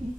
Yeah.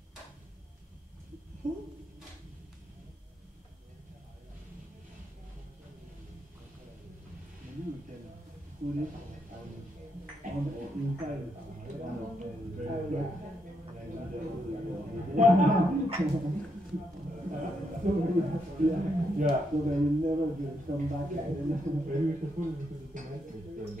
yeah, yeah. So that you never just come back Maybe we should put it into the.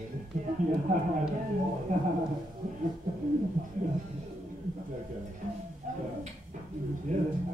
Yeah. Yeah. Yeah.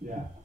yeah.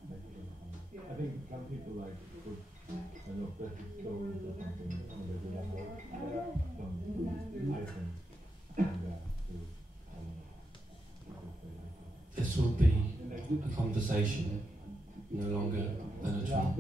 sensation eh, no longer than a drum.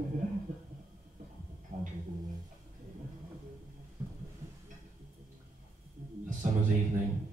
A summer's evening,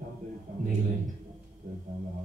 kneeling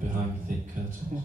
behind thick curtains.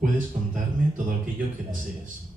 Puedes contarme todo aquello que desees.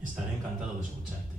Estaré encantado de escucharte.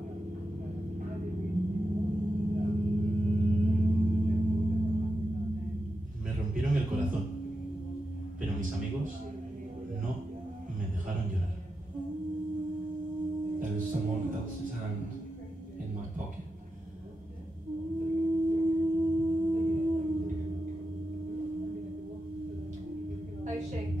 shake.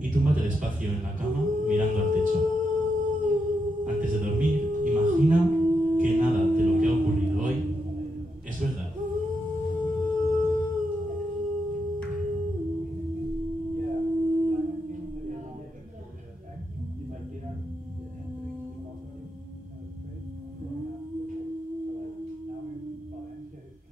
y túmbate despacio en la cama mirando al techo. Antes de dormir, imagina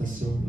da solo,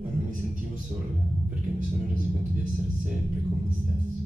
ma non mi sentivo solo perché mi sono reso conto di essere sempre con me stesso.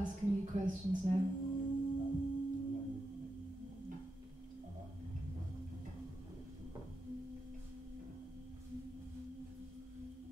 asking you questions now.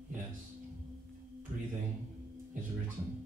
Yes, breathing is written.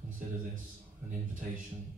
Consider this an invitation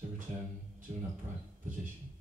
to return to an upright position.